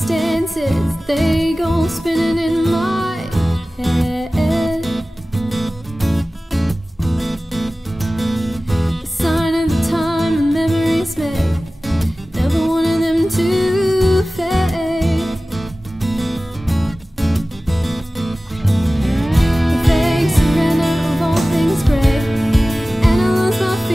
circumstances, they go spinning in my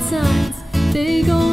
signs, they go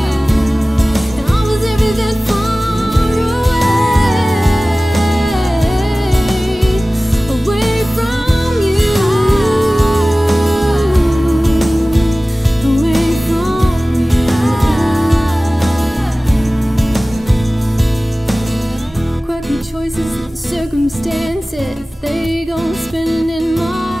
circumstances they gon' spin in my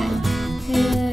head.